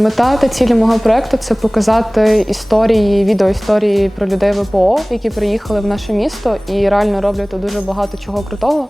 Мета та цілі мого проекту це показати історії, відеоісторії про людей ВПО, які приїхали в наше місто і реально роблять дуже багато чого крутого,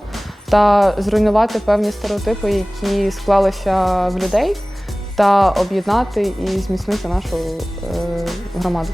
та зруйнувати певні стереотипи, які склалися в людей, та об'єднати і зміцнити нашу е, громаду.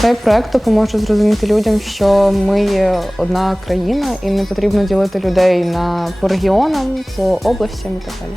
Цей проект допоможе зрозуміти людям, що ми є одна країна і не потрібно ділити людей на по регіонам, по областям і так далі.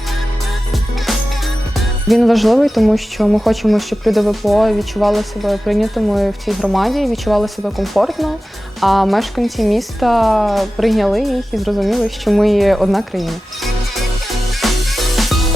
Він важливий, тому що ми хочемо, щоб люди ВПО відчували себе прийнятими в цій громаді, відчували себе комфортно, а мешканці міста прийняли їх і зрозуміли, що ми є одна країна.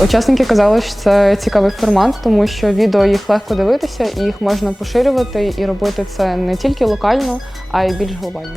Учасники казали, що це цікавий формат, тому що відео їх легко дивитися, і їх можна поширювати і робити це не тільки локально, а й більш глобально.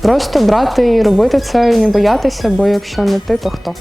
Просто брати і робити це і не боятися, бо якщо не ти, то хто?